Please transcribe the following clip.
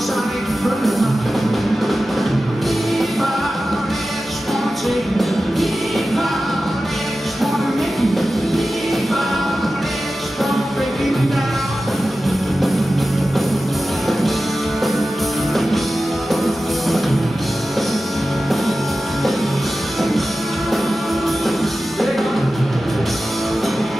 Sonic from the